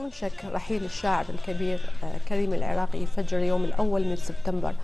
بدون شك رحيل الشاعر الكبير آه، كريم العراقي فجر يوم الأول من سبتمبر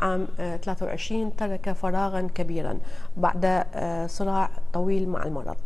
عام آه، 23 ترك فراغا كبيرا بعد آه، صراع طويل مع المرض.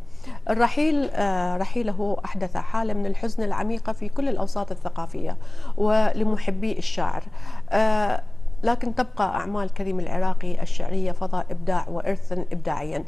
الرحيل آه، رحيله أحدث حالة من الحزن العميقة في كل الأوساط الثقافية ولمحبي الشاعر. آه، لكن تبقى أعمال كريم العراقي الشعرية فضاء إبداع وإرثا إبداعيا.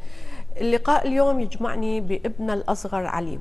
اللقاء اليوم يجمعني بابن الأصغر علي.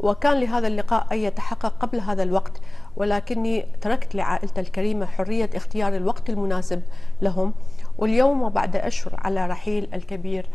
وكان لهذا اللقاء أن يتحقق قبل هذا الوقت ولكني تركت لعائلتي الكريمة حرية اختيار الوقت المناسب لهم. واليوم وبعد أشهر على رحيل الكبير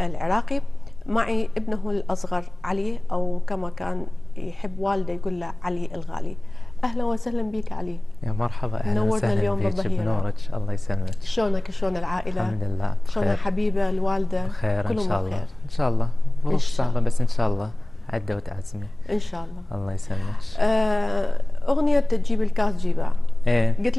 العراقي معي ابنه الأصغر علي أو كما كان يحب والده يقول له علي الغالي. أهلا وسهلا بك علي. يا مرحبا أهلا نورنا اليوم بالظهيرة. بنورك الله يسلمك. شلونك؟ شلون العائلة؟ الحمد لله شلون بخير. الحبيبة الوالدة؟ بخير إن شاء الله. بخير. إن شاء الله. ظروف صعبه بس إن شاء الله. عدة وتعزمي إن شاء الله. الله يسلمك. آه، أغنية تجيب الكاس جيبها إيه. قلت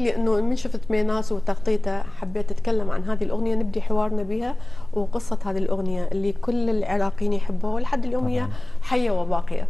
لي إنه من شفت ميناس وتغطيتها حبيت أتكلم عن هذه الأغنية نبدي حوارنا بها وقصة هذه الأغنية اللي كل العراقيين يحبوها ولحد اليوم هي. حية وباقية.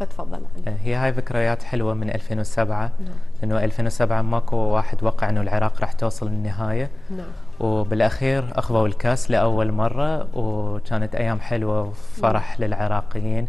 فتفضل. علي آه، هي هاي ذكريات حلوة من 2007 نعم. لأنه 2007 ماكو واحد وقع إنه العراق راح توصل للنهاية. نعم. وبالأخير أخذوا الكاس لأول مرة وكانت أيام حلوة وفرح للعراقيين.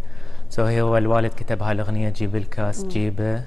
سو هو الوالد كتب هاي الاغنيه جيب الكاس جيبه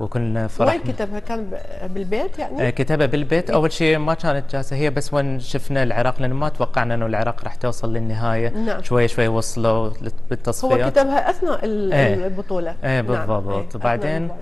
وكلنا فرحنا وين كتبها كان بالبيت آه، يعني كتبها بالبيت أول شيء ما كانت جاهزه هي بس وين شفنا العراق لأن ما توقعنا إنه العراق راح توصل للنهاية نعم. شوي شوي وصلوا لت- هو بالتصفيات كتبها أثناء إيه. البطولة نعم. بالضبط. أثناء وبعدين المباراة.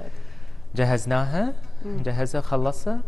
جهزناها. جهزها خلصها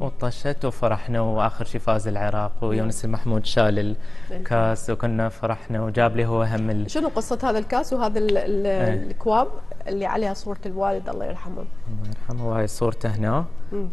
وطشت وفرحنا وآخر شيء فاز العراق ويونس المحمود شال الكاس وكنا فرحنا وجاب لي هو هم ال... شنو قصة هذا الكاس وهذا ال- ال- إيه. الكواب اللي عليها صورة الوالد الله يرحمه؟ الله يرحمه. وهاي صورته هنا.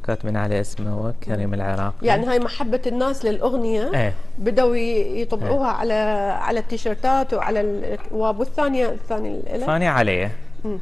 كاتبين عليه اسمه هو كريم العراقي. يعني هاي محبة الناس للأغنية إيه. بدأوا ي- يطبعوها على على التيشيرتات وعلى الكواب والثانية الثانية الإله ثاني عليه.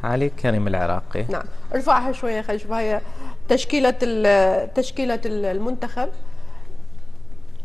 علي. كريم العراقي. نعم. ارفعها شوية خلينا نشوف. هي تشكيلة ال- المنتخب.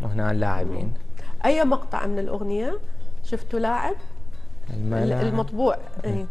وهنا اللاعبين. أي مقطع من الأغنية شفتوا لاعب؟ الملاعب. المطبوع. إيه.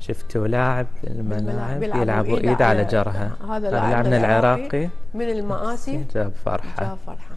شفتوا لاعب الملاعب يلعبوا إيده إيد على جرها هذا لاعبنا العراقي. من المآسي. جاب فرحة. جاب فرحة.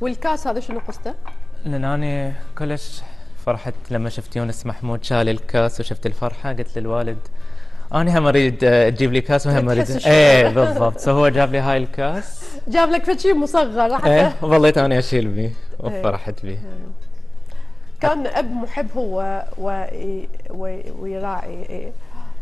والكاس هذا شنو قصته؟ لأن أنا كلش فرحت لما شفت يونس محمود شال الكاس وشفت الفرحة. قلت للوالد أنا هم أريد آه، تجيب لي كاس وهم أريد. إيه بالضبط. so هو جاب لي هاي الكاس. جاب لك فد شيء مصغر. حتى إيه وظليت أنا أشيل بيه. وفرحت بيه كان أب محب هو. ويراعي.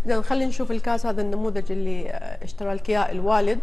اذا خلينا نشوف الكاس هذا النموذج اللي اشترى لك اياه الوالد.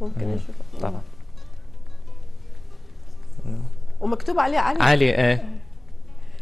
ممكن مم. نشوف. طبعا. ومكتوب عليه علي. علي إيه.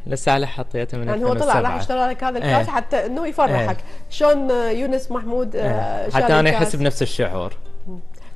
لسه علي حطيته من يعني هو طلع راح 2007. اشترى لك هذا الكاس إيه. حتى إنه يفرحك. شلون يونس محمود آه، إيه. شال حتى أنا. احس بنفس الشعور.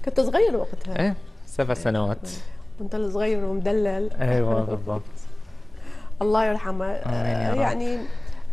كنت صغير وقتها. إيه. سبع سنوات. وأنت الصغير ومدلل. أيوه بالضبط. الله يرحمه. آه، رب. يعني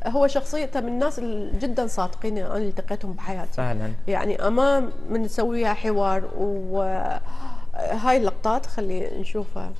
هو شخصيته من الناس جدا صادقين أنا التقيتهم بحياتي. فعلا. يعني امام من نسويها حوار وهاي اللقطات خلي نشوفها.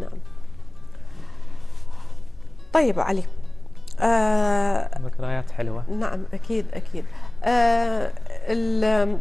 نعم. طيب علي. آه ذكريات حلوة. نعم أكيد أكيد. آه ال-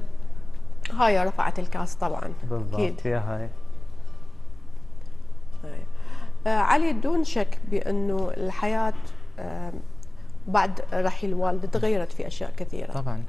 هاي رفعت الكاس طبعا. بالضبط أكيد يا هاي. هاي. آه علي دون شك بأنه الحياة آه بعد رحيل والدي تغيرت في أشياء كثيرة. طبعا.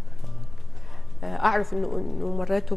آه، أعرف إنه إنه مريتوا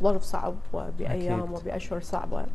بظرف صعب وبأيام أكيد. وبأشهر صعبة.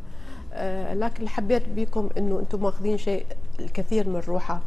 آه، لكن حبيت بيكم إنه أنتم ماخذين شيء الكثير من روحه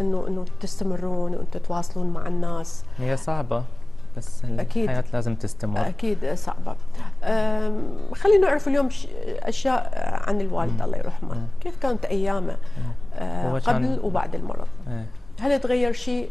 انه إنه تستمرون وأنتم تواصلون مع الناس. هي صعبة بس أكيد. الحياة لازم تستمر. أكيد صعبة. آم، خلينا نعرف اليوم أشياء عن الوالد الله يرحمه. مم. كيف كانت أيامه؟ آه، هو كان- قبل وبعد المرض. إيه. هل تغير شيء؟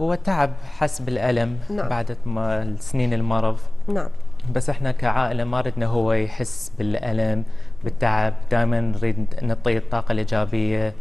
هو تعب حس بالالم نعم. بعد ما سنين المرض. نعم. بس إحنا كعائلة ما ردنا هو يحس بالألم بالتعب. دائما نريد نعطيه الطاقة الإيجابية.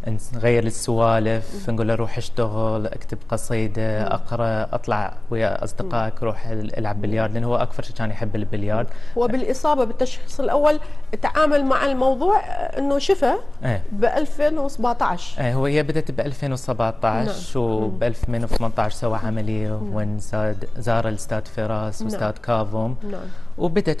نغير السوالف نقول له روح اشتغل اكتب قصيدة اقرأ اطلع ويا أصدقائك روح العب بليارد لأنه هو أكثر شيء كان يحب البليارد وبالاصابه بالتشخيص الأول تعامل مع الموضوع إنه شفى إيه. ب 2017 إيه هو هي بدأت ب 2017 وب 2018 سوى عملية وين زاد زار الأستاذ فراس نعم. وأستاذ كاظم. نعم. وبدت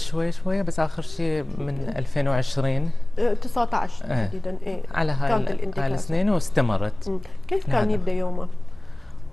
شوي شوي بس آخر شيء من 2020 آه، 19 إيه. تحديدا إيه على هاي كانت ال- هاي الانتكاسة. السنين واستمرت مم. كيف كان. يبدأ يومه؟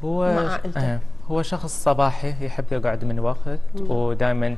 هو. آه هو شخص صباحي يحب يقعد من وقت ودائما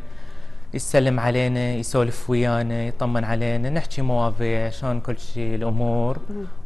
يسلم علينا يسولف ويانا يطمن علينا نحكي مواضيع شلون كل شيء الأمور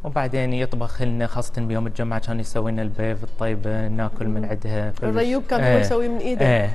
وبعدين يطبخ لنا خاصة بيوم الجمعة كان يسوي لنا البيض الطيبة ناكل من عندها الريوب شيء. كان هو إيه. يسوي من إيده إيه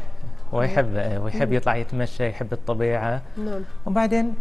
ويحب ويحب يطلع يتمشى يحب الطبيعة نعم وبعدين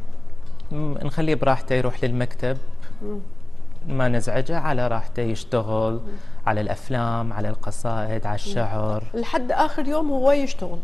نخليه براحته يروح للمكتب. ما نزعجه على راحته يشتغل على الأفلام على القصائد على الشعر. لحد آخر يوم هو يشتغل.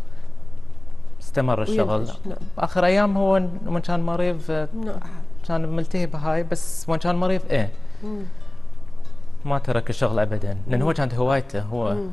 استمر الشغل. نعم. آخر أيام هو من كان مريض آه، نعم. كان ملتهي بهاي بس وين كان مريض إيه. مم. ما ترك الشغل ابدا لأن هو كانت هوايته هو. مم.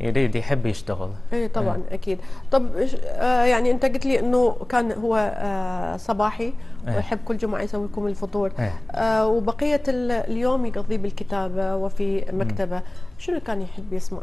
يريد يحب يشتغل. إيه طبعا أكيد. طب آه يعني أنت قلت لي إنه كان هو آه صباحي إيه. ويحب كل جمعة يسوي لكم الفطور. إيه. آه وبقية ال- اليوم يقضيه بالكتابة وفي مكتبة. شنو كان يحب يسمع؟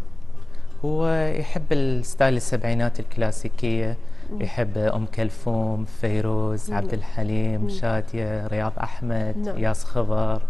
هو يحب الستايل السبعينات الكلاسيكية. يحب أم كلثوم فيروز عبد الحليم شادية رياض أحمد نعم. ياس خضر.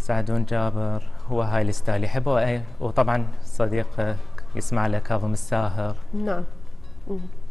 سعدون جابر هو هاي ال style يحبه أي وطبعا صديقه يسمع له كاظم الساهر نعم.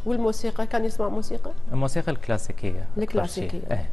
والموسيقى كان يسمع موسيقى؟ الموسيقى شيء. الكلاسيكية. إيه.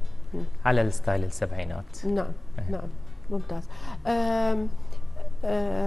على ال style السبعينات. نعم نعم. ممتاز. آه،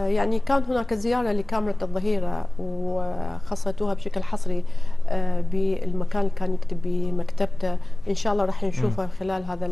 يعني كان هناك زيارة لكاميرا الظهيرة وخصيتوها بشكل حصري آه، بالمكان اللي كان يكتب بمكتبته إن شاء الله راح نشوفها خلال هذا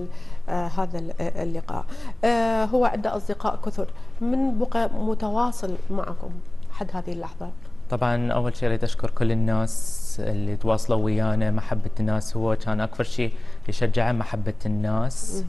آه، هذا ال- آه، اللقاء. آه، هو عنده أصدقاء كثر. من بقى متواصل معكم حد هذه اللحظة؟ طبعا أول شيء أريد أشكر كل الناس اللي تواصلوا ويانا. محبة الناس هو كان أكثر شيء يشجعه محبة الناس.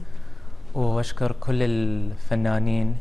وأشكر كل الفنانين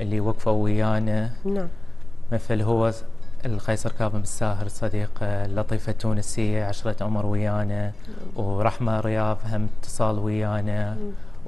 اللي وقفوا ويانا. نعم. مثل هو القيصر كاظم الساهر صديق لطيفة تونسية عشرة عمر ويانا. ورحمة رياض هم اتصال ويانا.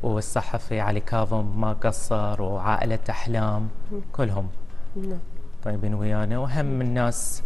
والصحفي علي كاظم ما قصر وعائلة أحلام كلهم. نعم. طيبين ويانا. وهم الناس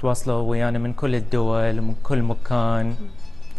تواصلوا ويانا من كل الدول ومن كل مكان.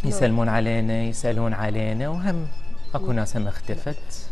يسلمون علينا يسألون علينا. وهم أكو ناس هم اختفت.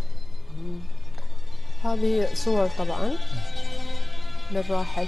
هذه صور طبعا للراحل.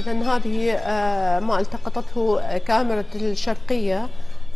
إذا هذه آه، ما التقطته كاميرا الشرقية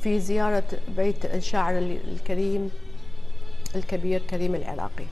في زيارة بيت الشاعر الكريم الكبير كريم العراقي.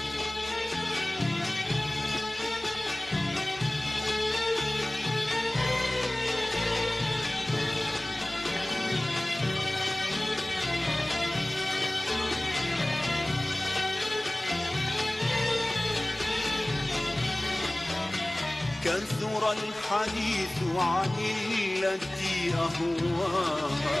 الحديث عن التي أهواها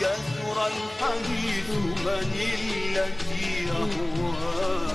كثر الحديث من التي أهواها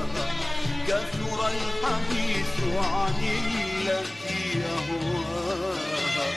كثر الحديث عن التي أهواها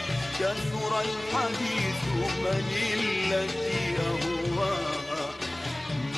كثر الحديث من التي أهواها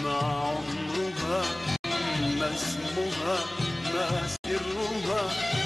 ما عمرها ما اسمها ما سرها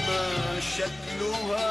ما شكلها.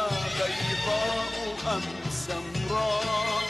بيضاء أم سمراء؟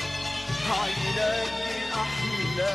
عيناك أحلى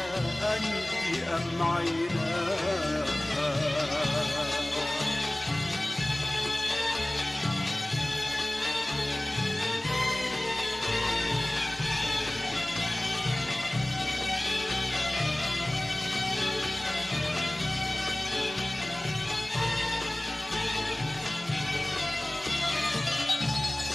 أنت أم عيناها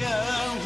أخشاه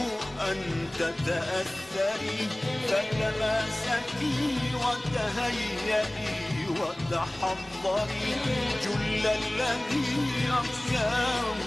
أن تتأثري فتماسكي وتهيئي وتحضري. جل الذي أخشاه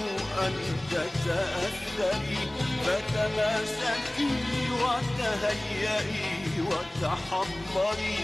أن تتأثري فتماسكي وتهيئي وتحضري.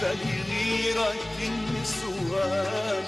فلغيرة النسوان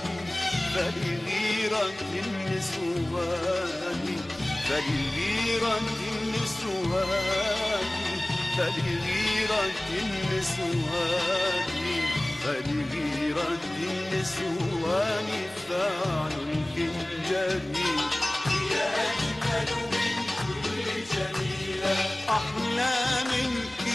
فلغيرة النسوان فلغيرة النسوان فلغيرة النسوان فلغيرة النسوان فعل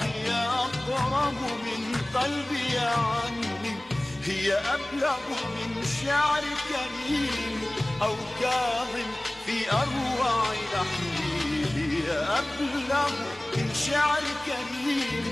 هي أقرب من قلبي عني هي أبلغ من شعر كريم أو كاظم في أروع لحني هي أبلغ من شعر كريم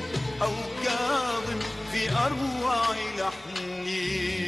أو كاظم في أروع لحني.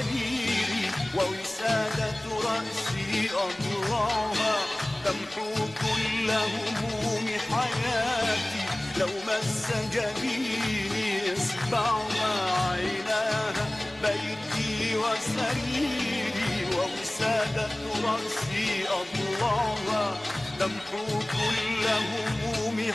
وسريري ووسادة رأسي أضلعها تمحو كل هموم حياتي لو مس جبيني إصبعها عيناها بيتي وسريري ووسادة رأسي أضلعها تمحو كل هموم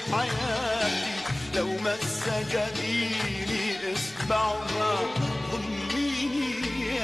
حياتي لو مس جبيني إصبعها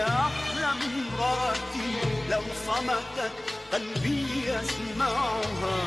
يا أحلى امرأتي لو صمتت قلبي يسمعها.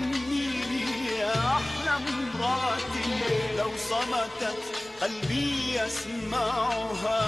ضميني يا أحلى امرأتي لو صمتت قلبي يسمعها.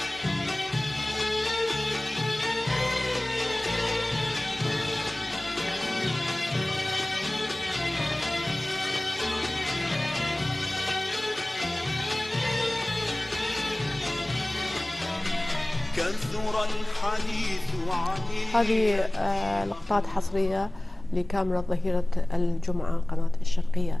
هذه آه، لقطات حصرية لكاميرا ظهيرة الجمعة قناة الشرقية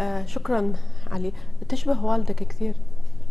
آه، شكرا علي تشبه والدك كثير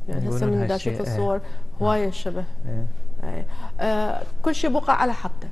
يعني هسه من أشوف إيه. الصور هواية الشبه إيه. إيه. آه كل شيء بقى على حقه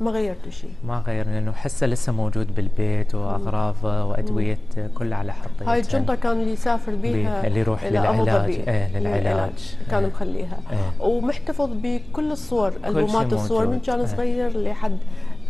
ما غيرتوا شيء ما غير لأنه حسه لسه موجود بالبيت واغراضه وأدوية كلها على حطيتها هاي الجنطه كان اللي يسافر بيها بي- اللي يروح أبو للعلاج. إيه، للعلاج. كان إيه. مخليها إيه. ومحتفظ بكل الصور ألبومات الصور من. كان إيه. صغير لحد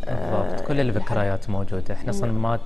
بالضبط كل الذكريات موجودة إحنا أصلا ما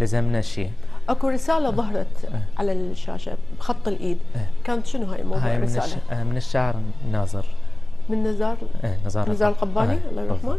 لزمنا شيء أكو رسالة ظهرت على الشاشة بخط الإيد إيه. كانت شنو هاي موضوع هاي من, الرسالة. آه، من الشاعر ناظر من نزار إيه نزار نزار القب- القباني آه، الله يرحمه.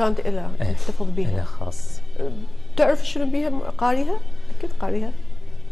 كانت إلها إيه. محتفظ له بيها خاص. تعرف شنو بيها قاريها؟ أكيد قاريها.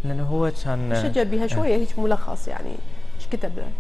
لأنه هو كان إيش جاب بيها؟ شوية هيك ملخص يعني. إيش كتب؟ له؟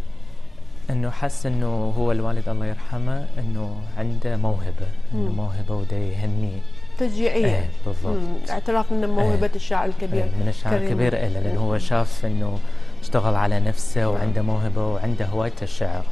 إنه حس إنه هو الوالد الله يرحمه إنه عنده موهبة إنه موهبة ودا يهنيه تشجيعية. إيه، بالضبط. اعتراف من موهبة الشاعر الكبير. إيه، من كريم. الكبير له لأنه هو شاف إنه اشتغل على نفسه وعنده موهبة وعنده هواية الشعر.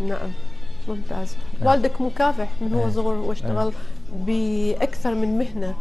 نعم. ممتاز. والدك مكافح من هو إيه. صغر واشتغل بأكثر من مهنة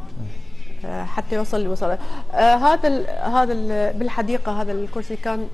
آه، حتى يوصل اللي وصل آه، هذا ال هذا ال بالحديقة هذا الكرسي كان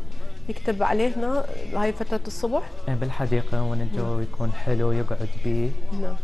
يكتب عليه هنا هاي فترة الصبح؟ إيه، بالحديقة وين الجو يكون حلو يقعد بيه نعم.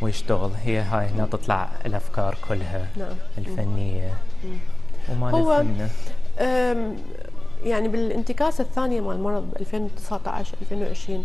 ويشتغل. هي هاي هنا تطلع الأفكار كلها نعم. الفنية. وما هو- الفن أم، يعني بالانتكاسة الثانية مال المرض ب 2019 2020 أم،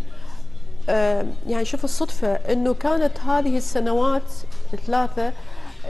يعني شوف الصدفة إنه كانت هذه السنوات الثلاثة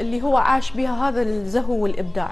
اللي هو عاش بها هذا الزهو والإبداع.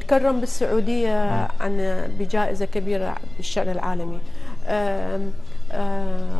تكرم بالسعودية عن بجائزة كبيرة بالشعر العالمي. أه،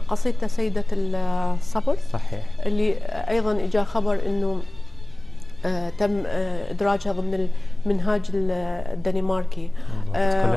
قصيدته سيدة الصبر. صحيح. اللي أيضا اجى خبر آه، تم آه، إدراجها ضمن المنهاج ال- الدنماركي.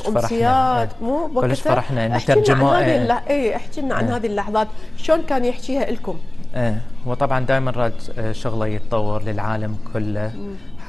امسيات. مو كلش فرحنا إنه أحكي لنا عن ترجموه، هذه إيه. اللح... اي أحكي لنا عن إيه. هذه اللحظات شلون كان يحكيها لكم إيه هو طبعا دائما راد آه، شغله يتطور للعالم كله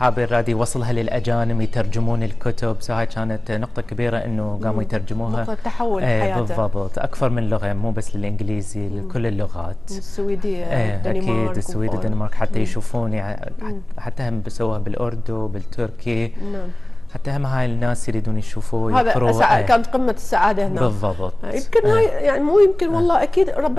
حاب راد يوصلها للأجانب يترجمون الكتب. هاي كانت نقطة كبيرة إنه قاموا يترجموها. نقطة تحول إيه بالضبط. أكثر من لغة مو بس للإنجليزي لكل اللغات. السويدية إيه أكيد السويد وبول. الدنمارك حتى يشوفون يعني حتى هم بسووها بالأردو بالتركي. نعم. حتى هم هاي الناس يريدون يشوفوه هذا سع... إيه. كانت قمة السعادة هنا بالضبط. يمكن هاي يعني مو يمكن والله أكيد رب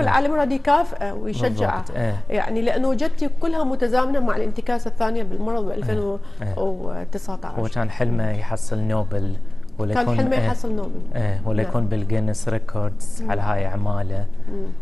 العالمين راد يكافئه ويشجعه. إيه. يعني لأنه جدتي كلها متزامنة مع الانتكاسة الثانية بالمرض ب 2019 هو كان حلمه يحصل نوبل ولا كان حلمه إيه. يحصل نوبل. إيه. ولا نعم. يكون بال Guinness Records على هاي أعماله.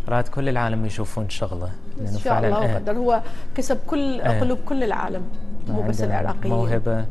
راد كل العالم يشوفون شغلة. إن لأنه شاء الله هو كسب كل إيه. قلوب كل العالم مو بس العراقيين. موهبة.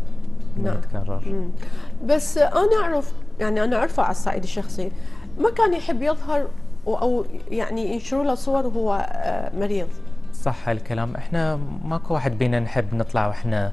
نعم. تتكرر مم. بس أنا أعرف يعني أنا اعرفه على الصعيد الشخصي ما كان يحب يظهر أو يعني ينشروا له صور وهو آه، مريض صح الكلام إحنا ماكو واحد بينا نحب نطلع وإحنا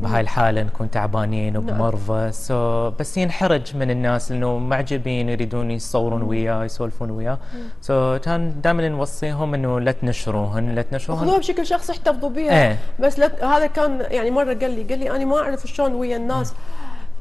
بهاي الحالة نكون تعبانين وبمرضى. so بس ينحرج من الناس انه معجبين يريدون يصورون وياه يسولفون وياه. so كان دائما نوصيهم إنه لا تنشروهن لا خذوها تنشروهن بشكل شخصي احتفظوا بها إيه. بس لا هذا كان يعني مرة قال لي قال لي أنا ما أعرف شلون ويا الناس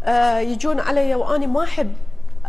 آه يجون علي وأنا ما أحب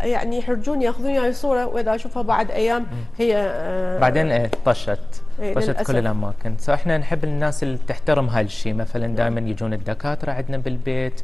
يعني يحرجوني ياخذوني هاي الصورة وإذا أشوفها بعد أيام هي آه بعدين إيه طشت. طشت للأسف. كل الأماكن. سو إحنا نحب الناس اللي تحترم هالشيء مثلا دائما يجون الدكاترة عندنا بالبيت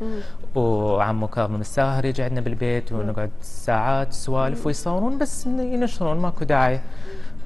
وعمو كاظم الساهر يجي عندنا بالبيت ونقعد ساعات سوالف ويصورون بس ينشرون ماكو داعي.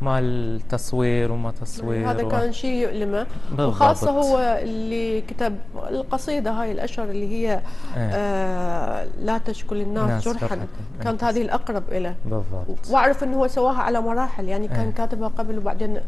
مال تصوير وما تصوير هذا و- كان شيء يؤلمه بالضبط. وخاصة هو اللي كتب القصيدة هاي الاشهر اللي هي آه لا تشكل الناس ناس جرحا. كانت هذه الأقرب له بالضبط وأعرف إنه هو سواها على مراحل يعني كان إيه. كاتبها قبل وبعدين آه،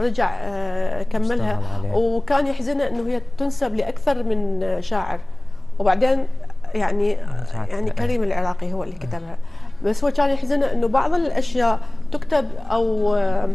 رجع آه، كملها. وكان يحزنه إنه هي تنسب لأكثر من شاعر وبعدين يعني. يعني. كريم العراقي هو اللي كتبها بس هو كان يحزنه إنه بعض الأشياء تكتب أو آه،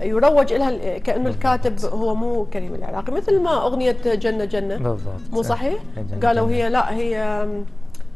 يروج لها كأنه الكاتب هو مو كريم العراقي مثل ما أغنية جنة جنة. بالضبط. مو صحيح؟ جنة قالوا جنة. هي لا هي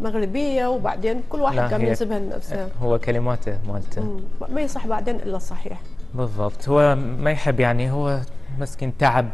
مغربية وبعدين كل واحد هي- ينسبها لنفسه. هو كلماته مالته. ما يصح بعدين إلا الصحيح بالضبط. هو ما يحب يعني هو مسكين تعب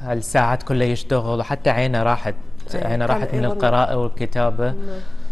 هالساعات كلها يشتغل وحتى عينه راحت إيه، عينه كان راحت من أيضاً- القراءة والكتابة.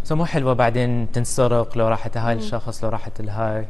so مو حلوة بعدين تنسرق لو راحت هاي الشخص لو راحت الهاي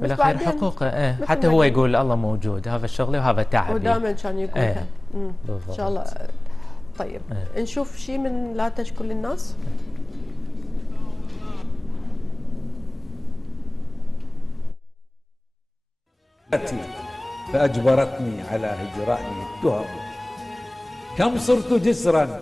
بالأخير حقوقه إيه حتى هو يقول الله موجود هذا شغلي وهذا تعبي. ودائما كان يقول إيه. إن شاء الله. طيب إيه. نشوف شيء من لا تشكو للناس؟ فأجبرتني على هجرانه التهم كم صرت جسرا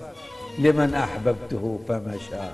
لمن أحببته فمشى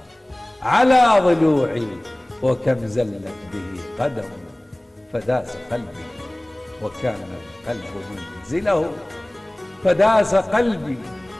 على ضلوعي وكم زلت به قدم فداس قلبي وكان القلب منزله. فداس قلبي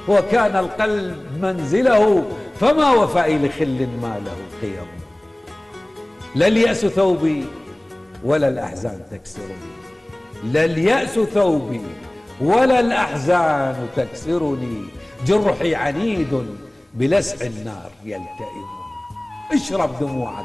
وكان القلب منزله. فما وفائي لخل ما له قيم. لا اليأس ثوبي ولا الأحزان تكسرني. لا اليأس ثوبي ولا الأحزان تكسرني. جرحي عنيد بلسع النار يلتئم. اشرب دموعك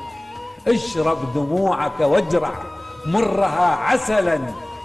اشرب دموعك واجرع مرها عسلا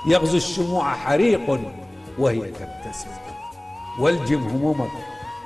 يغزو الشموع حريق وهي تبتسم. والجم همومك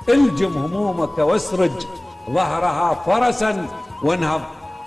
الجم همومك واسرج ظهرها فرسا وانهض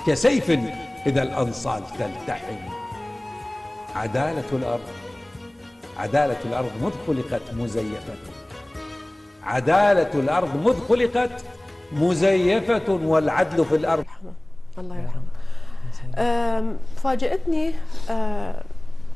كسيف إذا الأنصال تلتحم. عدالة الأرض عدالة الأرض مذ خلقت مزيفة. عدالة الأرض مذ خلقت مزيفة والعدل في الأرض. يرحمه الله يرحمه. فاجأتني أه،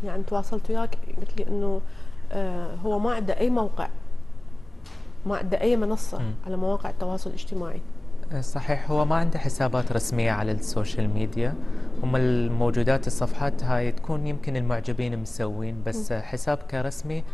يعني تواصلت وياك قلت لي إنه أه، هو ما عنده أي موقع ما عنده أي منصة مم. على مواقع التواصل الاجتماعي. صحيح هو ما عنده حسابات رسمية على ال social media. هم الموجودات الصفحات هاي تكون يمكن المعجبين مسوين بس حساب كرسمي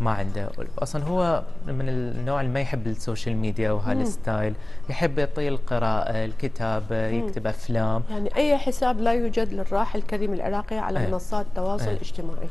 ما عنده. أصلا هو من النوع اللي ما يحب ال social media وهال style يحب يطيل القراءة الكتابة يكتب أفلام. يعني أي حساب لا يوجد للراحل كريم العراقي على إيه. منصات التواصل إيه. الاجتماعي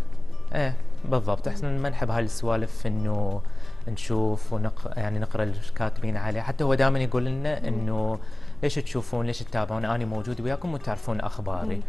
إيه بالضبط. إحنا ما نحب هاي السوالف إنه نشوف ونق يعني نقرأ الكاتبين عليه. حتى هو دائما يقول لنا إنه ليش تشوفون ليش تتابعون؟ أنا موجود وياكم وتعرفون أخباري.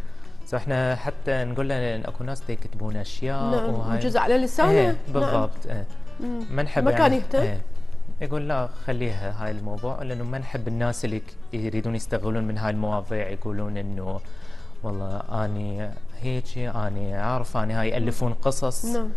so إحنا حتى نقول له إن أكو ناس يكتبون أشياء نعم وهاي. جزء على لسانه. إيه نعم. بالضبط إيه. ما نحب ما كان يعني يهتم؟ إيه. يقول لا خليها هاي الموضوع لأنه ما نحب الناس اللي يريدون يستغلون من هاي المواضيع يقولون إنه والله أني هيجي أني عارف أني هاي يألفون قصص. نعم.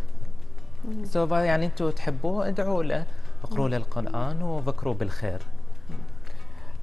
سو يعني أنتم تحبوه ادعوا له. اقروا له القرآن وذكروا بالخير.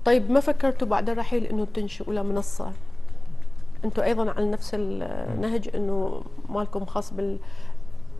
طيب ما فكرتوا بعد الرحيل إنه تنشئوا له منصه أنتم أيضا على نفس النهج انه مالكم خاص بال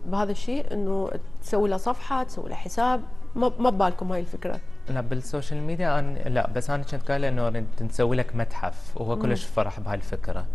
بهذا الشيء انه تسوي له صفحة تسوي له حساب. ما ما ببالكم هاي الفكرة؟ لا بال social media أنا لا بس أنا كنت قايله إنه نسوي لك متحف وهو كلش فرح بهاي الفكرة.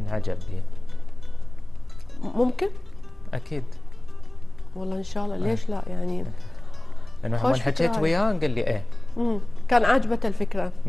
انعجب بي. ممكن؟ أكيد. والله إن شاء الله. ليش لا؟ يعني لأنه من حكيت وياه قال لي إيه. مم. كان عاجبته الفكرة. 100%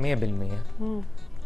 مم.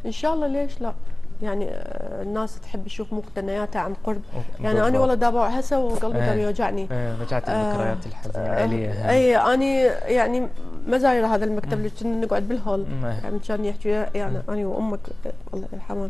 إن شاء الله ليش لا؟ يعني آه، الناس تحب تشوف مقتنياتها عن قرب يعني أنا. والله دابع هسه وقلبي إيه. دم يوجعني إيه رجعت آه، الذكريات الحزينة لي هاي. اي اني يعني ما زايرة هذا المكتب اللي كنا نقعد بالهول. يعني كان يحكي يعني أنا وأمك آه، الله يرحمها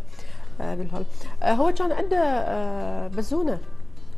آه، بالهول آه، هو كان عنده آه، بزونة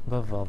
بالضبط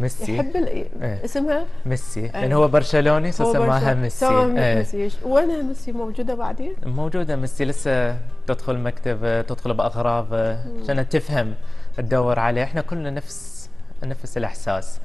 ميسي. يحب إيه. اسمها؟ ميسي. لأن هو برشلوني هو سماها برشا- ميسي. إيه. ميسي. وينها ميسي؟ موجودة بعدين؟ موجودة ميسي. لسه تدخل مكتبه تدخل بأغراضه عشان تفهم تدور عليه. إحنا كلنا نفس نفس الإحساس.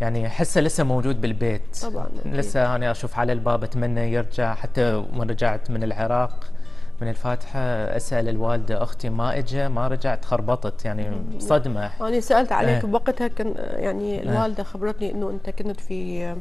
يعني حسه لسه موجود بالبيت. طبعاً،. لسه أنا أشوف على الباب أتمنى يرجع. حتى وأنا رجعت من العراق من الفاتحة أسأل الوالدة أختي ما إجا ما رجعت خربطت يعني صدمة. أنا سألت عليك إيه. بوقتها كان يعني الوالدة خبرتني إنه أنت كنت في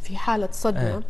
في حالة صدمة.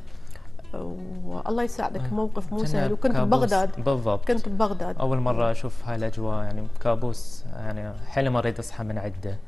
والله يساعدك موقف مو سهل. وكنت. ببغداد. بالضبط. كنت ببغداد. أول مرة أشوف هاي الأجواء يعني كابوس يعني حلم أريد أصحى من عدة.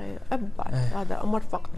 أي، أب بعد هذا أمر فقط.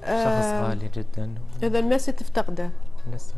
شخص آه. غالي جدا. اذا ميسي تفتقده. لسه.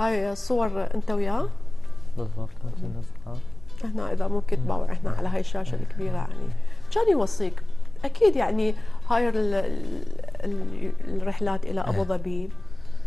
هاي صور انت وياه؟ بالضبط كنا صغار. هنا إذا ممكن تباوع هنا على هاي الشاشة الكبيرة يعني. كان يوصيك أكيد يعني هاي ال- ال- ال- الرحلات إلى أبو ظبي.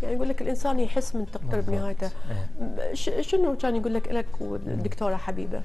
يعني يقول لك الإنسان يحس من تقترب. نهايته إيه. شنو كان يقول لك لك والدكتورة حبيبة؟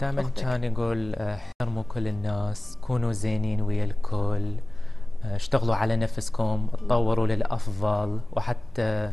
دائما. كان يقول آه، احترموا كل الناس كونوا زينين ويا الكل. آه، اشتغلوا على نفسكم تطوروا للأفضل وحتى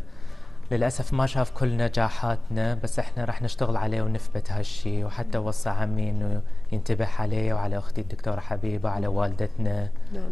للأسف ما شاف كل نجاحاتنا بس إحنا راح نشتغل عليه ونثبت هالشي. وحتى وصى عمي إنه ينتبه علي وعلى أختي الدكتورة حبيبة على والدتنا. نعم.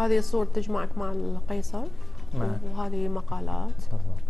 هذه الصور تجمعك مع القيصر. وهذه مقالات. بالضبط.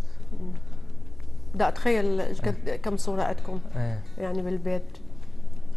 دا أتخيل إيش قد كم صورة عندكم. إيه. يعني بالبيت.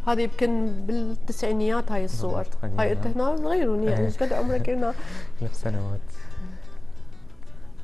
هذه يمكن بالتسعينيات هاي الصور. هاي إنت هنا صغيرون يعني إيه. إيش قد عمرك هنا ثلاث سنوات.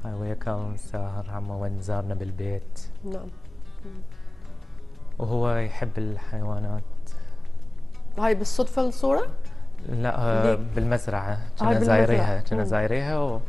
ويا كان ساهر عمه وين زارنا بالبيت نعم. وهو يحب الحيوانات. هاي بالصدفة الصورة؟ لا آه، هاي كنا. زايريها كنا مم. زايريها و...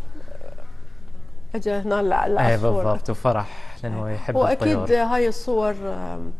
اجى هنا لا اي بالضبط وفرح لأنه هو يحب واكيد الطيور. هاي الصور آم،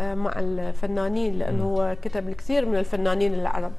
آم، مع الفنانين لأنه هو كتب الكثير من الفنانين العرب.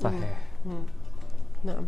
صحيح. نعم.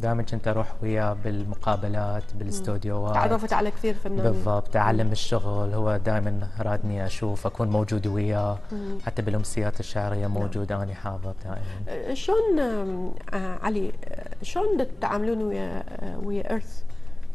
دائما كنت أروح وياه بالمقابلات بالاستوديوهات تعرفت على كثير فنانين بالضبط تعلم الشغل هو دائما رادني أشوف أكون موجود وياه. حتى بالامسيات الشعرية نعم. موجود اني حاضر دائما. آه، شلون آه، علي آه، شلون تتعاملون ويا ويا إرث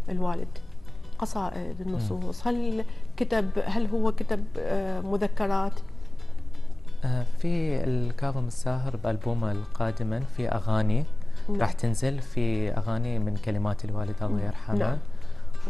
الوالد؟ قصائد النصوص هل كتب هل هو كتب آه، مذكرات؟ آه، في الكاظم الساهر بألبومه القادما في أغاني. نعم. راح تنزل في أغاني من كلمات الوالد الله يرحمه. نعم.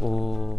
و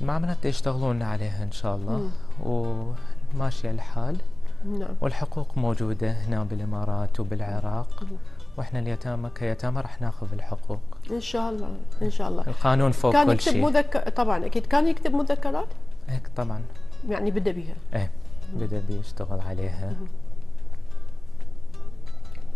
المعملات يشتغلون عليها إن شاء الله. وماشيه الحال. نعم. والحقوق موجودة هنا بالإمارات وبالعراق. وإحنا اليتامى كيتامى راح ناخذ الحقوق. إن شاء الله إن شاء الله. القانون فوق كان كل يكتب شيء. مذكر طبعا أكيد كان يكتب مذكرات؟ هيك طبعا. يعني بدأ بها إيه بدأ بيشتغل عليها.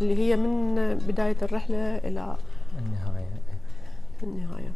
اللي هي من بداية الرحلة إلى النهاية. إيه. النهاية.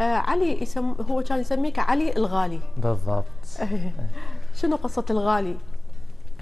آه علي يسم هو كان يسميك علي الغالي. بالضبط. شنو قصة الغالي؟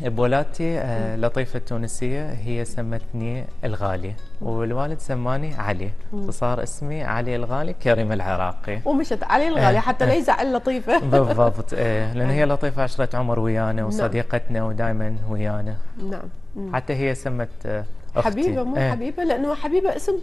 بولاتي آه لطيفة تونسية هي سمتني الغالي والوالد سماني علي فصار اسمي علي الغالي كريم العراقي ومشت علي الغالي. حتى لا يزعل لطيفه. بالضبط لأن هي لطيفة عشرة عمر ويانا وصديقتنا ودائما ويانا. نعم مم. حتى هي سمت أختي. حبيبة مو حبيبة لأنه حبيبة اسم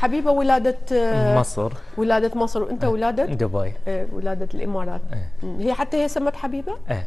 حبيبة ولادة مصر. ولادة مصر. وانت ولادة؟ دبي. ولادة الإمارات. هي حتى هي سمت حبيبة؟ إيه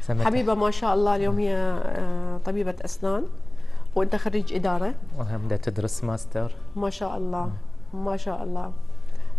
سمت حبيبة ما شاء الله اليوم هي آه طبيبة أسنان وأنت خريج إدارة. وهم بدها تدرس ماستر. ما شاء الله ما شاء الله.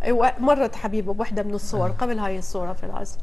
إيوه مرت حبيبة بوحدة من الصور قبل هاي الصورة فراس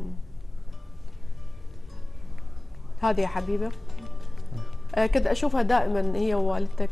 مم. هذه يا حبيبة. آه، كنت أشوفها دائما هي ووالدتك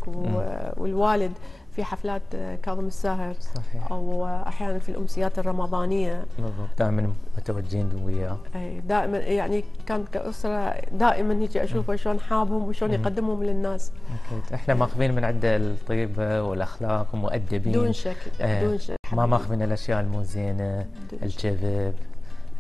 والوالد. في حفلات آه، كاظم الساهر صحيح. أو آه، أحيانا في الأمسيات الرمضانية بالضبط دائما متوجين وياه أي دائما يعني كانت كأسرة دائما هيك اشوفه شلون حابهم وشلون يقدمهم للناس أكيد إحنا ماخذين من عنده الطيبه والأخلاق ومؤدبين بدون شك إيه. بدون شك ما ماخذين الأشياء المو زينه الكذب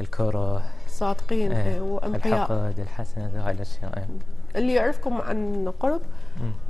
الكرة صادقين. إيه، وأنقياء الحقد الحسد هاي الأشياء. اللي يعرفكم عن قرب.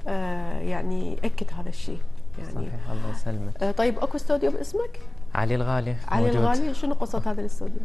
آه يعني ياكد هذا الشيء يعني. صحيح الله يسلمك. آه طيب أكو استوديو باسمك؟ علي الغالي علي موجود. الغالي شنو قصة هذا الاستوديو؟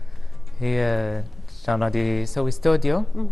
هي كان رادي يسوي استوديو مم.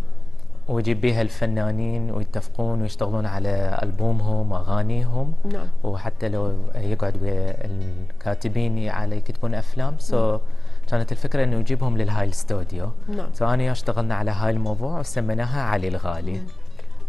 ويجيب بيها الفنانين ويتفقون ويشتغلون على ألبومهم وأغانيهم. نعم. وحتى لو يقعد ويا الكاتبين على يكتبون أفلام. سو كانت الفكرة إنه يجيبهم للهاي الاستوديو. نعم. so أنا وياه اشتغلنا على هاي الموضوع وسميناها علي الغالي.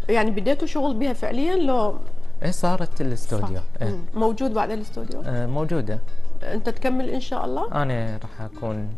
يعني بديتوا شغل بها فعليا لو إيه صارت الاستوديو صح. إيه. مم. موجود بعد الاستوديو؟ آه، موجودة أنت تكمل إن شاء الله؟ أنا راح أكون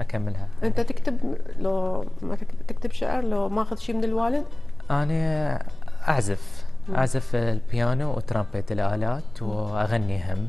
أكملها أنت تكتب لو ما تكتب, شعر لو ماخذ شيء من الوالد؟ أنا أعزف أعزف البيانو وترامبيت الآلات وأغني هم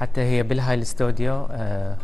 حتى هي بالهاي الاستوديو آه،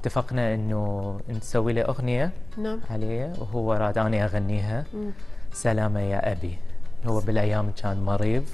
اتفقنا إنه نسوي له أغنية نعم عليه وهو راد اني أغنيها مم. سلامة يا أبي هو بالأيام كان مريض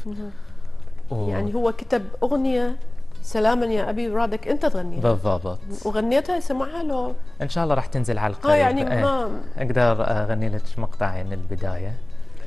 و... يعني هو كتب أغنية سلاما يا أبي ورادك أنت تغنيها. بالضبط. وغنيتها سمعها لو إن شاء الله راح تنزل على القريب. آه يعني إيه. ما أقدر أغني لك مقطعين البداية.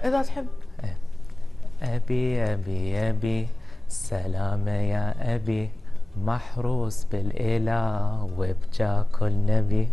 إذا تحب. أبي أبي أبي سلامة يا أبي محروس بالإله وبجا كل نبي.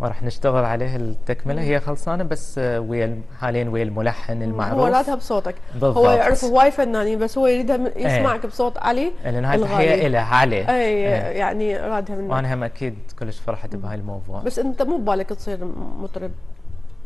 وراح نشتغل عليه التكملة. هي خلصانة بس آه، ويا حاليا ويا الملحن المعروف هو رادها بصوتك. بالضبط. هو يعرف هواي فنانين بس هو يريدها من- يسمعك بصوت علي لأن هاي. التحية إله عليه اي إيه. يعني رادها منك وأنا هم أكيد كلش فرحت بهاي الموضوع. بس أنت مو ببالك تصير مطرب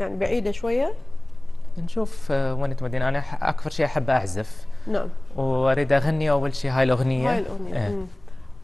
يعني بعيدة شوية؟ نشوف آه، وين تودينا أنا أح- أكثر شيء أحب أعزف. نعم. وأريد أغني أول شيء هاي الأغنية. هاي الأغنية. إيه.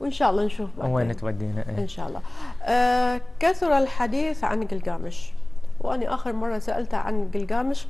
وإن شاء الله نشوف بعدين. وين تودينا إيه. إن شاء الله. آه كثر الحديث عن قلقامش وأنا آخر مرة سألته عن قلقامش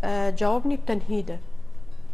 آه، جاوبني بتنهيده.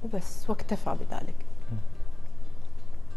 وبس واكتفى بذلك.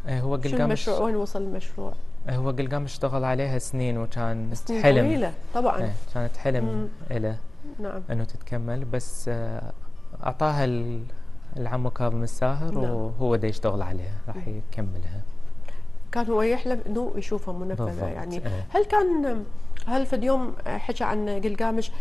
إيه هو شو قلقامش المشروع؟ وين وصل المشروع؟ إيه هو قلقامش اشتغل عليها سنين وكان سنين حلم. طويلة طبعا. إيه كانت حلم له نعم. إنه تتكمل. بس آه، أعطاها ال- العم كاظم الساهر نعم. وهو دا يشتغل عليها راح يكملها. كان هو يحلم إنه يشوفها منفذة يعني. إيه. هل كان هل في اليوم حكى عن قلقامش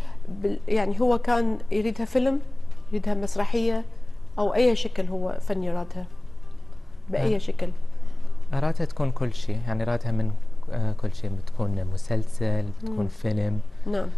يعني هو كان يريدها فيلم يريدها مسرحية أو أي شكل هو فني رادها بأي آه. شكل؟ أرادها تكون كل شيء يعني أرادها من آه، كل شيء بتكون مسلسل بتكون فيلم. نعم.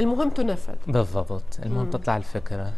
المهم تنفذ. بالضبط. المهم مم. تطلع الفكرة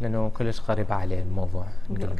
لأنه كلش قريبه عليه الموضوع نعم.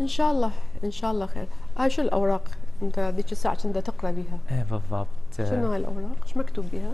إن شاء الله إن شاء الله خير. هاي شو الأوراق؟ أنت ذيك الساعة كنت تقرأ بها إيه بالضبط. آه، شنو هاي الأوراق؟ إيش مكتوب بها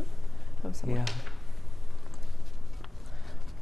لو سمحت.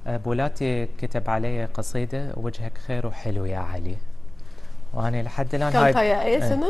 آه، بولاتي كتب علي قصيدة وجهك خير وحلو يا علي. وأنا لحد الآن كانت هاي أي إيه، سنة؟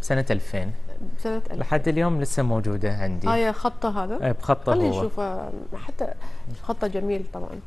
سنة 2000 سنة 2000 لحد اليوم لسه موجودة عندي. هاي خطة هذا؟ إيه، بخطة خلينا هو. نشوفه حتى خطة جميل طبعا.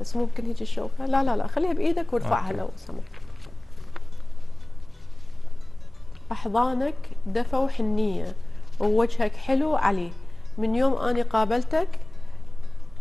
بس ممكن هيك الشوكه لا لا لا خليها بإيدك وارفعها. لو سمحت. أحضانك دفى وحنيه ووجهك حلو علي. من يوم أني قابلتك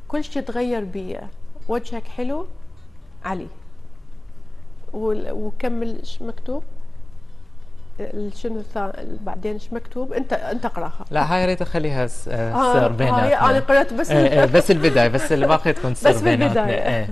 كل شيء تغير بيا. وجهك حلو علي. وكمل مكتوب؟ شنو بعدين إيش مكتوب؟ انت أنت اقراها. لا هاي اريد أخليها س- آه، آه، تصير هاي بيناتنا أنا قرأت بس إيه، إيه، بس البداية بس الباقي تكون تصير بس بيناتنا بالبداية. إيه.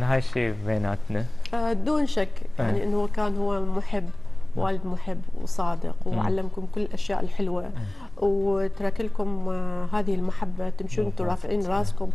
هاي الشيء بيناتنا. آه، دون شك يعني. إنه كان هو محب والد محب وصادق وعلمكم كل الأشياء الحلوة. وترك لكم هذه المحبة تمشون أنتم رافعين راسكم.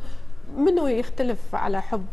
منه يختلف على حب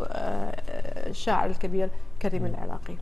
الشاعر الكبير كريم العراقي؟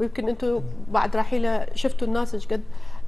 ويمكن أنتم بعد رحيله شفتوا الناس إيش قد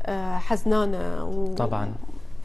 آه، حزنانه و... طبعا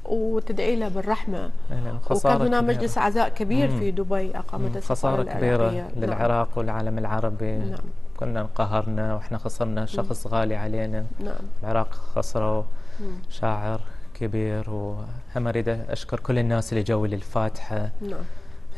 وتدعي له بالرحمة إيه، وكان هنا. مجلس عزاء كبير مم. في دبي اقامته مم، كبيرة العراقية. نعم. للعراق والعالم العربي نعم. كنا انقهرنا وإحنا خسرنا شخص غالي علينا نعم العراق خسروا مم. شاعر كبير وهم أريد أشكر كل الناس اللي جو للفاتحة نعم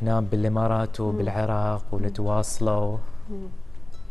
هنا بالإمارات وبالعراق واللي تواصلوا مم.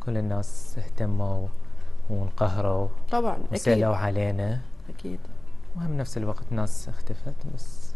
كل الناس اهتموا وانقهروا طبعا أكيد. وسألوا علينا. أكيد. وهم نفس الوقت ناس اختفت بس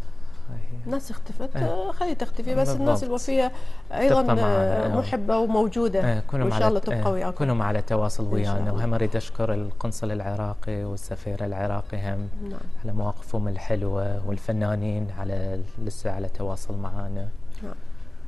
الناس اختفت. آه، خلي تختفي بس بالضبط. الناس الوفية أيضا آه، آه. محبة وموجودة. وإن شاء الله تبقى وياكم. كلهم على تواصل ويانا. وهم أريد أشكر القنصل العراقي والسفير العراقي هم نعم. على مواقفهم الحلوة والفنانين على لسه على تواصل معانا. نعم.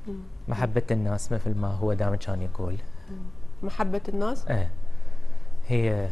مم. محبة الناس مثل ما هو دائما كان يقول. محبة الناس. إيه. هي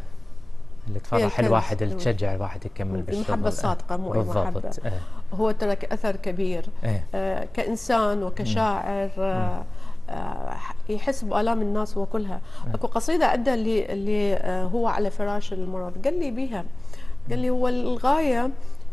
اللي تفرح. الواحد اللي مم. تشجع الواحد يكمل بالشغل. المحبة إيه. الصادقة مو محبة. بالضبط. إيه. هو ترك اثر كبير. إيه. آه، كإنسان وكشاعر آه، آه، يحس بآلام الناس وكلها. أكو قصيدة عنده اللي اللي آه، هو على فراش المرض قال لي بيها. قال لي هو الغاية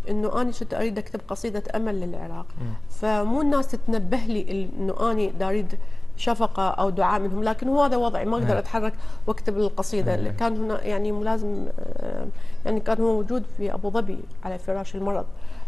إنه أنا كنت أريد أكتب قصيدة أمل للعراق. فمو الناس تتنبه لي إنه اني أريد شفقة أو دعاء منهم لكن هو هذا وضعي ما أقدر إيه. أتحرك وأكتب القصيدة إيه. كان هنا يعني ملازم آه، يعني كان هو موجود في أبو ظبي على فراش المرض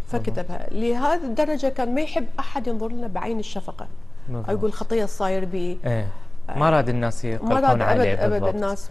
فكتبها لهذه الدرجة كان ما يحب أحد ينظر لنا بعين الشفقة أو. يقول خطية الصاير بي إيه ما راد الناس ما يقلقون راد عليه ابد أبد بالضبط. الناس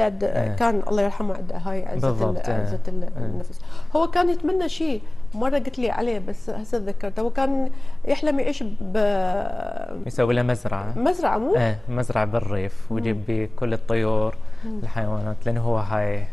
عد إيه. كان الله يرحمه عد هاي عزة إيه. عزة ال- النفس. هو كان يتمنى شيء مرة قلت لي عليه بس هسه تذكرته. هو كان يحلم يعيش بمزرعه يسوي له مزرعة. مو؟ إيه مزرعة بالريف ويجيب بيه كل الطيور الحيوانات لأنه هو هاي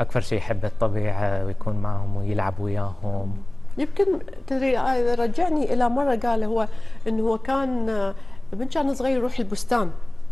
أكثر شيء يحب الطبيعة ويكون معهم ويلعب وياهم. يمكن تدري آه، رجعني إلى مرة قال هو إنه هو كان آه، من كان صغير يروح البستان.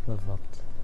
بالضبط.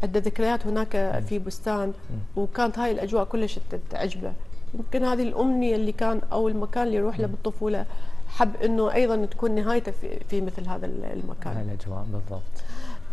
عنده ذكريات هناك في بستان وكانت هاي الأجواء كلش تعجبه يمكن هذه الأمنية اللي كان أو المكان اللي يروح له بالطفولة حب إنه أيضا تكون نهايته في, في مثل هذا ال- هاي المكان الأجواء بالضبط.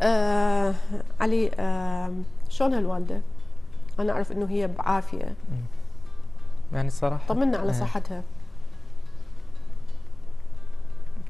آه علي آه شلونها الوالده؟ أنا أعرف إنه هي بعافية. يعني صراحة. طمنا على إيه. صحتها.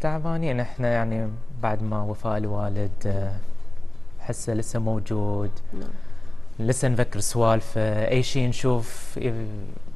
تعبانين إحنا يعني بعد ما وفاة الوالد آه، حسه لسه موجود. نعم. لسه نفكر سوالفه. أي شيء نشوف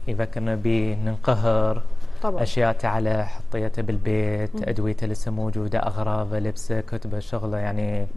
يذكرنا به ننقهر. طبعا. أشياء على حطيتها بالبيت أدويته لسه موجودة أغراضه لبسه كتبه شغله يعني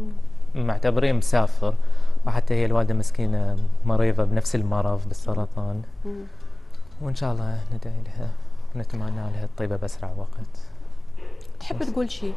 معتبريه مسافر. وحتى هي الوالدة مسكينة مريضة بنفس المرض بالسرطان. مم. وإن شاء الله ندعي لها ونتمنى لها الطيبة بأسرع وقت. تحب تقول شيء؟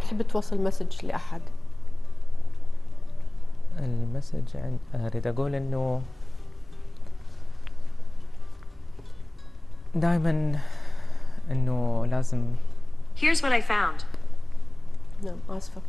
تحب توصل message لأحد؟ ال message عن اريد أقول إنه دائما إنه لازم Here's what I found. نعم آسفة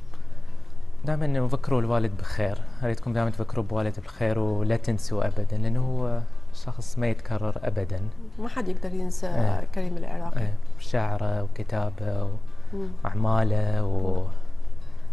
دائما نذكروا الوالد بخير أريدكم دائما تفكروا بوالد بخير ولا تنسوا ابدا لأنه هو شخص ما يتكرر ابدا ما حد يقدر ينسى إيه. كريم العراقي إيه، شعره وكتابه مم.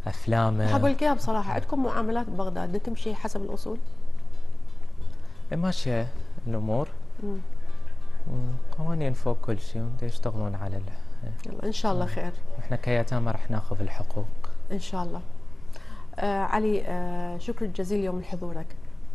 وافلامه حقول لك اياها بصراحة عندكم معاملات ببغداد تمشي حسب الأصول؟ إيه، ماشية الأمور. مم. قوانين فوق كل شيء يشتغلون على ال... يلا إن شاء الله خير. إحنا كيتامى راح ناخذ الحقوق. إن شاء الله. آه علي آه شكرا جزيلا يوم حضورك.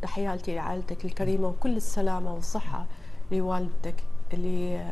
تحياتي لعائلتك الكريمة وكل السلامة والصحة لوالدتك. اللي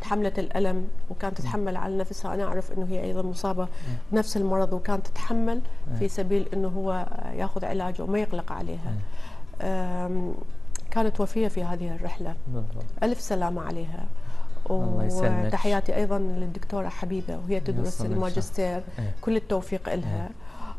تحملت الألم وكانت تتحمل على نفسها. أنا أعرف إنه هي أيضا مصابة بنفس المرض وكانت تتحمل في سبيل إنه هو يأخذ علاجه وما يقلق عليها. كانت وفية في هذه الرحلة. بالضبط. ألف سلامة عليها. وتحياتي أيضا للدكتورة حبيبة وهي تدرس. الماجستير. إيه. كل التوفيق لها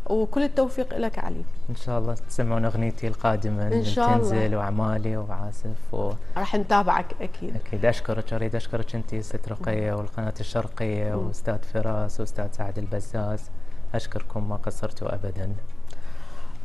وكل التوفيق لك علي. إن شاء الله تسمعون أغنيتي القادمة إن شاء الله. تنزل واعمالي وعازف و... راح نتابعك أكيد. أكيد. أشكرك أريد أشكرك أنت ست رقية والقناة الشرقية وأستاذ فراس وأستاذ سعد البزاز. أشكركم ما قصرتوا ابدا.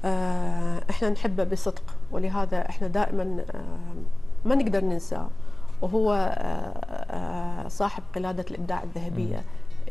آه إحنا نحبه بصدق ولهذا إحنا دائما آه ما نقدر ننساه وهو آه صاحب قلادة الإبداع الذهبية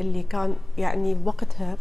اللي كان يعني وقتها آه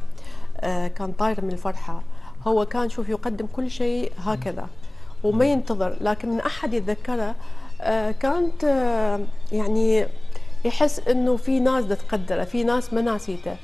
كان طاير من الفرحة. هو كان شوف يقدم كل شيء هكذا وما ينتظر. لكن من أحد يتذكره آه كانت آه يعني يحس إنه في ناس تقدره في ناس ما ناسيته.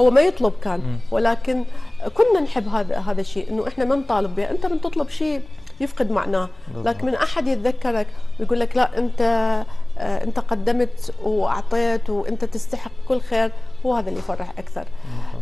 هو ما يطلب كان ولكن كنا نحب هذا هذا الشيء إنه إحنا ما نطالب به أنت من تطلب شيء يفقد معناه. لكن من أحد يتذكرك ويقول لك لا أنت آه، أنت قدمت وأعطيت وأنت تستحق كل خير هو هذا اللي يفرح أكثر.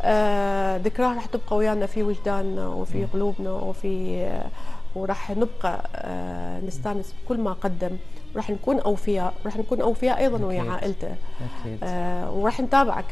آه، ذكراه راح تبقى ويانا في وجداننا وفي قلوبنا وفي آه، وراح نبقى آه، نستانس بكل ما قدم. وراح نكون أوفياء وراح نكون أوفياء أيضا ويا. عائلته. أكيد. آه، وراح نتابعك.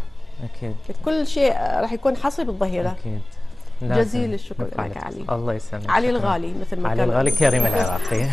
أكيد. كل شيء راح يكون حصري بالظهيرة. أكيد. جزيل الشكر لك علي. الله يسلمك. علي. الغالي مثل ما علي الغالي كريم العراقي.